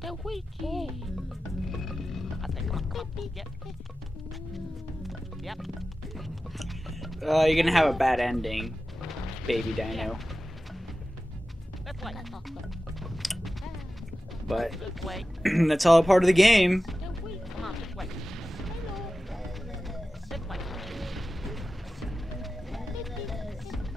the Wiki. I think, come on, come on. Yep. Yep. Uh, you're gonna have a bad ending, baby dino. Way. But that's all a part of the game.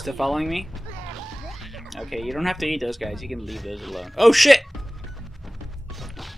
Still following me? Okay, you don't have to eat those guys. You can leave those alone. Oh shit!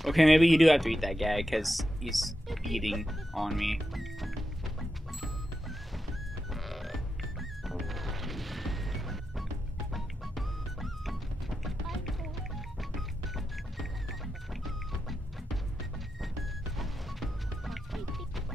Okay, maybe you do have to eat that guy because he's eating on me.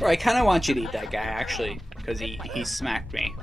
Or I kind of want you to eat that guy actually because he he smacked me.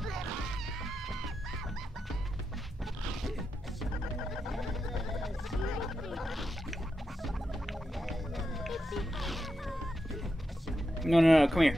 No, no, no, come here.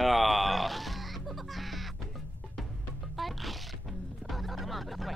Ah. Come on, this way.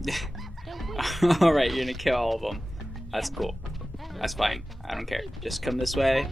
This way. all right, you're gonna kill all of them. That's cool. That's fine. I don't care. Just come this way.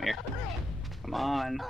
Here. Come on.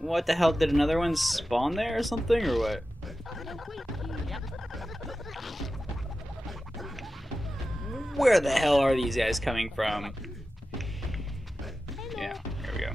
What the hell? Did another one spawn there or something, or what? Where the hell are these guys coming from? Yeah, here we go.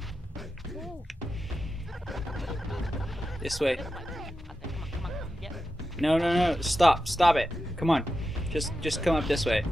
This way. This way. I think, come on, come on. Yep. No, no, no. Stop. Stop it. Come on. Just just come up this way.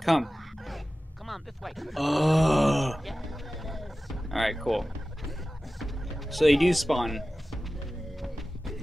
Come. Come on, this way. Oh. Alright, cool. So they do spawn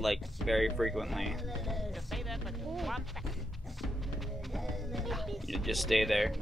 like very frequently. Just stay there for one second. You just stay there.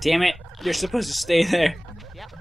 Damn it! You're supposed to stay there. Yep.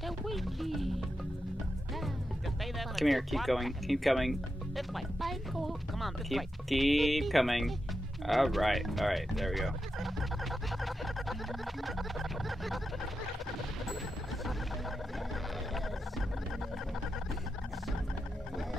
The wiki. Just stay there for Come here. Keep going. Keep coming. This way. Michael. Come on, this Keep keep coming. All right. All right. There we go.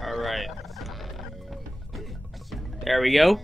All right. There we go.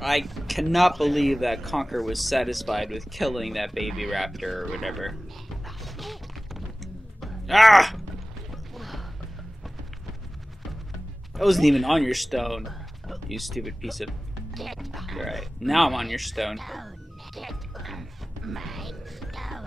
I cannot believe that Conker was satisfied with killing that baby raptor or whatever. Ah! That wasn't even on your stone, you stupid piece of... Alright, now I'm on your stone.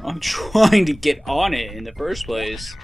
I'm trying to get on it in the first place.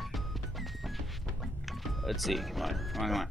Let's see, come on, come on, come on.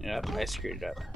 Yep, I screwed it up.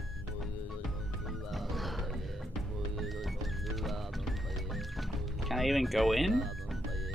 Can I even go in?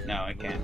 No, I can't.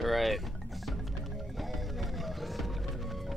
Alright.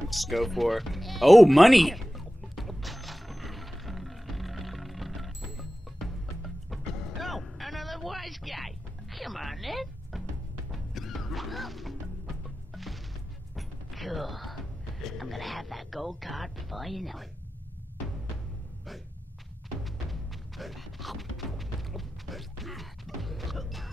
Let's go for... Oh, money!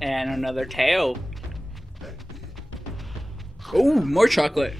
And another tail. Oh, more chocolate.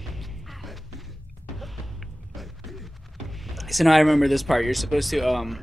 So now I remember this part. You're supposed to um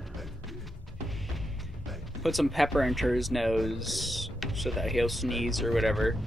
put some pepper into his nose so that he'll sneeze or whatever.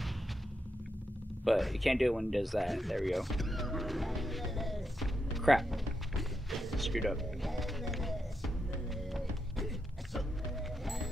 But you can't do it when he does that. There we go. Crap. Screwed up.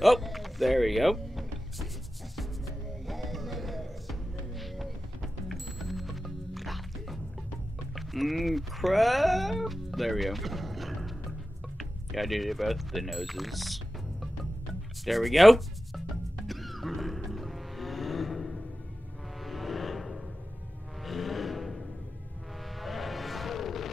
Oh, there we go. Mm, crap. There we go. Gotta do both the noses. There we go.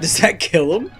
Does that kill him?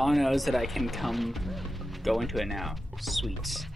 All I know is that I can come go into it now. Sweet.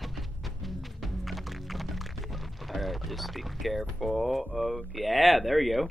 Alright, just be careful of yeah, there we go.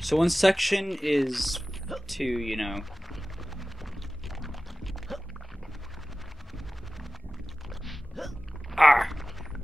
So one section is to, you know, Ah!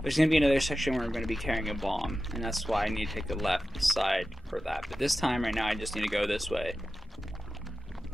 There's gonna be another section where I'm gonna be carrying a bomb, and that's why I need to take the left side for that. But this time, right now, I just need to go this way.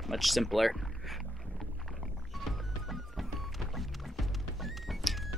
Much simpler.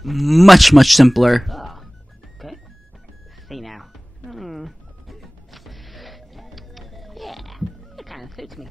Much, much simpler. Oh, okay. See now. Hmm. Yeah, it kind of suits me.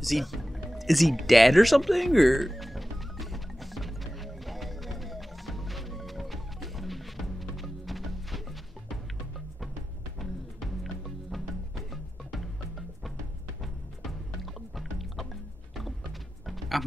Is he, is he dead or something, or?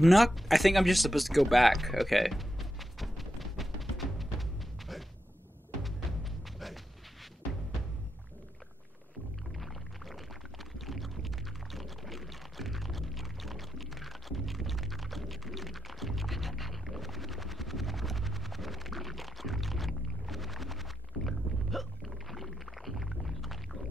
I'm not. I think I'm just supposed to go back. Okay.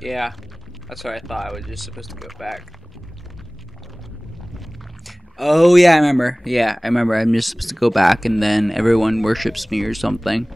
Yeah, that's what I thought. I was just supposed to go back. Oh yeah, I remember. Yeah, I remember. I'm just supposed to go back, and then everyone worships me or something.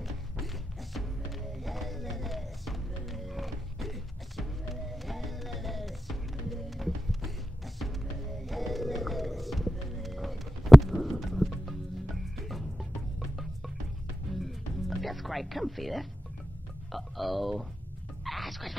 That's quite comfy, this. Uh-oh. Ah, squish.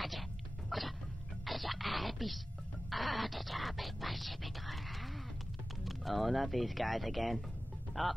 Oh, not these guys again. Oh.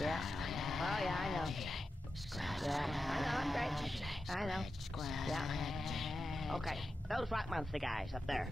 Yeah. Oh, yeah, I know. Yeah, I know, I'm great. I know. Yeah. Okay, those rock monster guys up there.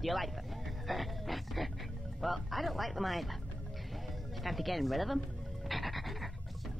Do you like them? well, I don't like them either. It's time to get rid of them.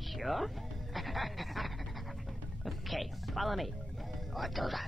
Sure. okay, follow me.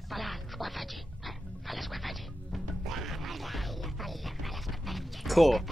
follow me. Cool.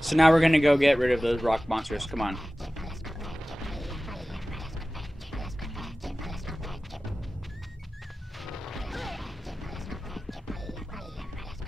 So now we're gonna go get rid of those rock monsters. Come on.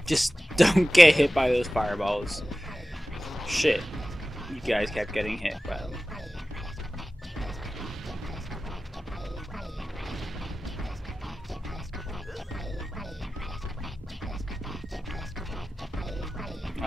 Just don't get hit by those fireballs. Shit. You guys kept getting hit by them.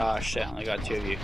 Oh shit, I only got two of you.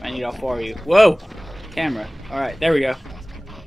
I need all four of you. Whoa! Camera. Alright, there we go.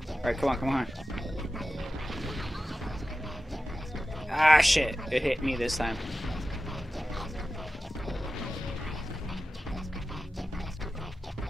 Alright, come on, come on. Ah, shit. It hit me this time.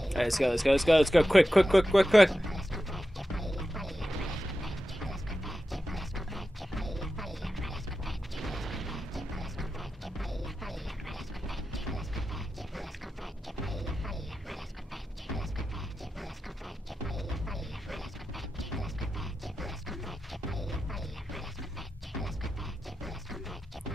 Alright, let's go, let's go, let's go, let's go. Quick, quick, quick, quick, quick.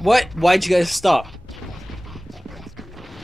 What? Why'd you guys stop?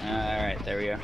Uh, alright, there we go.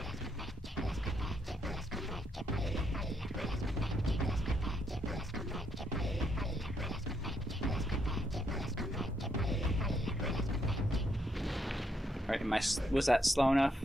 Alright, was that slow enough?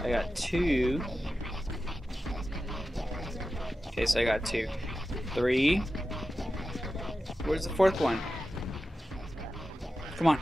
I got two. Okay, so I got two. Three. Where's the fourth one? Come on.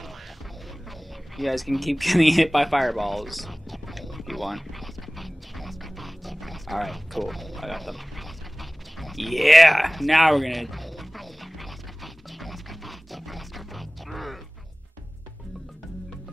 You guys can keep getting hit by fireballs. If you want. Alright, cool. I got them. Yeah! Now we're gonna.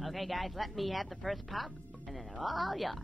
Okay, guys, let me have the first pop, and then they're all yours.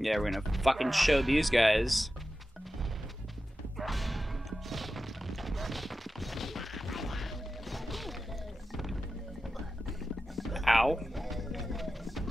Yeah, we're gonna fucking show these guys.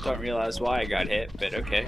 Don't realize why I got hit, but okay.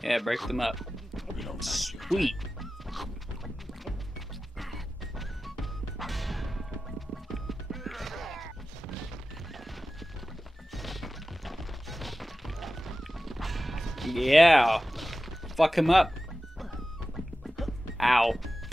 Yeah, break them up. Sweet. Fuck him up. Ow.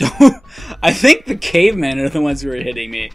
I think the cavemen are the ones who are hitting me.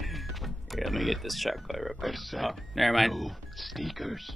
Here, let me get this checkpoint real quick. I said Oh, never mind. no sneakers.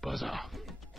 Buzz off.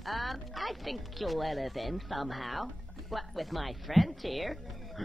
Um, I think you'll let us in somehow. What with my friends here?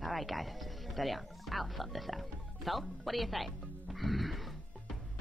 All right, guys, just steady on. I'll sort this out. So, what do you say?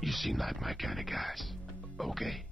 You seem like my kind of guys. Okay,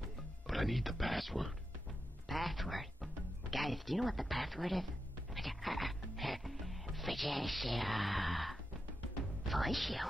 but I need the password. Password. Guys, do you know what the password is? Felicia. Felicia.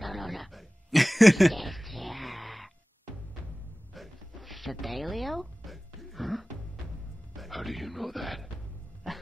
No, no, no, no. Fidelio? How do you know that?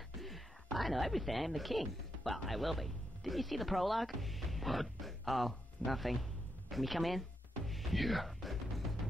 I know everything. I'm the king. Well, I will be. Did you see the prologue? What? Oh, nothing. Can we come in? Yeah.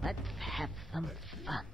Let's have some fun.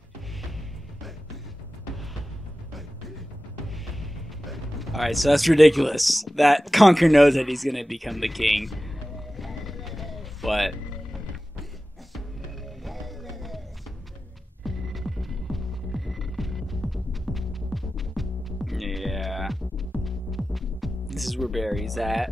Alright, so that's ridiculous. That Conker knows that he's gonna become the king. But. Yeah. This is where Berri's at.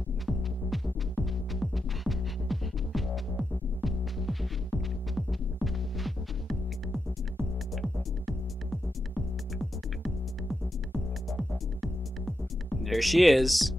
She is.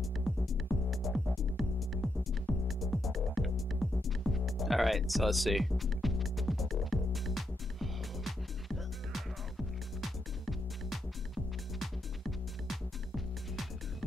Alright, so let's see.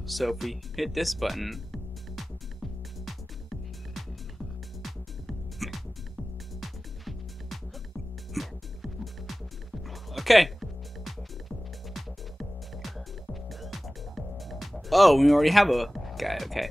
So if we hit this button, okay. Oh, we already have a guy. Okay.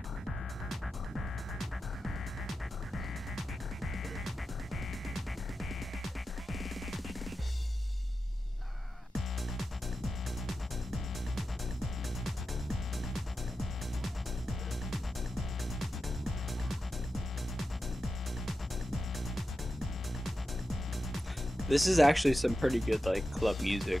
This is actually some pretty good like club music.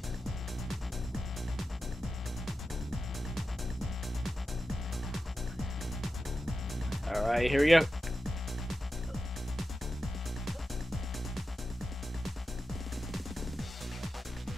Alright, here we go.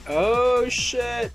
Oh shit!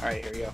Alright, here we go.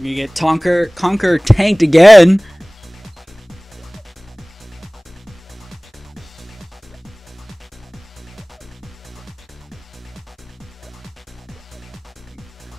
We get Tonker Conker tanked again.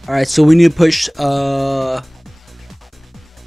Alright, so we need to push uh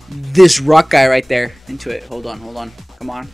this rock guy right there into it. Hold on, hold on. Come on.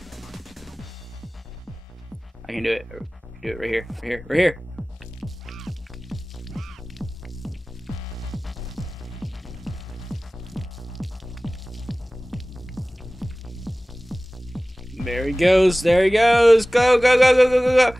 I can do it. Do it right here. Right here. Right here. There he goes. There he goes. Go, go, go, go, go, go, go.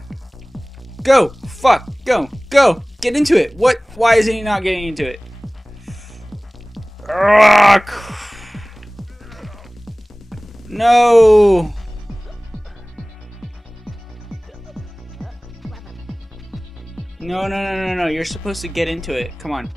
Go. Fuck. Go. Go. Get into it. What? Why is he not getting into it? Ugh. No. No, no, no, no, no. You're supposed to get into it. Come on.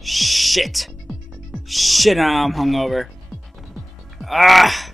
Shit. Shit, I'm hungover. Ah.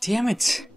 Damn it.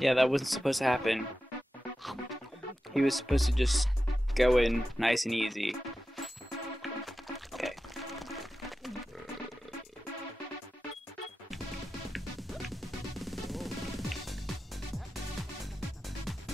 Yeah, that wasn't supposed to happen. He was supposed to just go in nice and easy. Okay.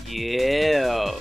Yeah.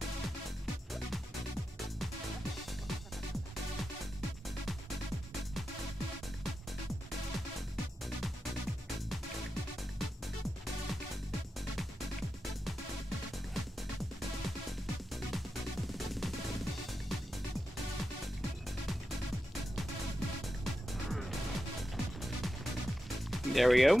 There we go.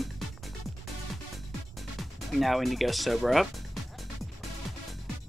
Now we need to go sober up.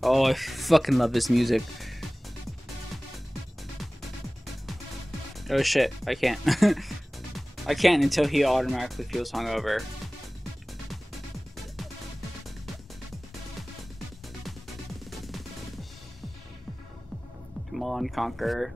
Oh, I fucking love this music. Oh shit, I can't. I can't until he automatically feels hungover. Come on, Conker.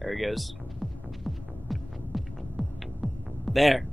There he goes. There.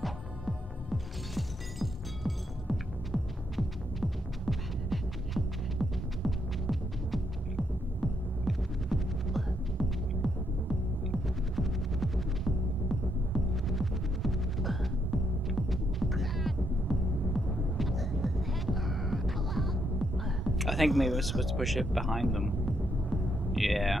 Think maybe we're supposed to push it behind them. Yeah.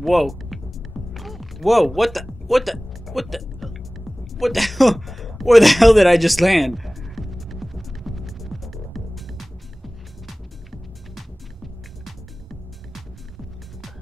Whoa. Whoa, what the what the what the what the hell where the hell did I just land?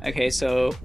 Okay, so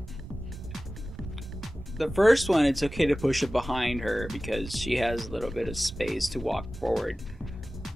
the first one, it's okay to push it behind her because she has a little bit of space to walk forward.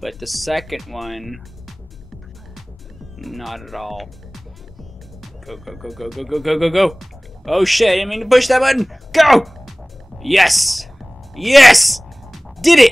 But the second one, not at all. Go, go, go, go, go, go, go, go, go. Oh shit, I didn't mean to push that button. Go! Yes! Yes! Did it!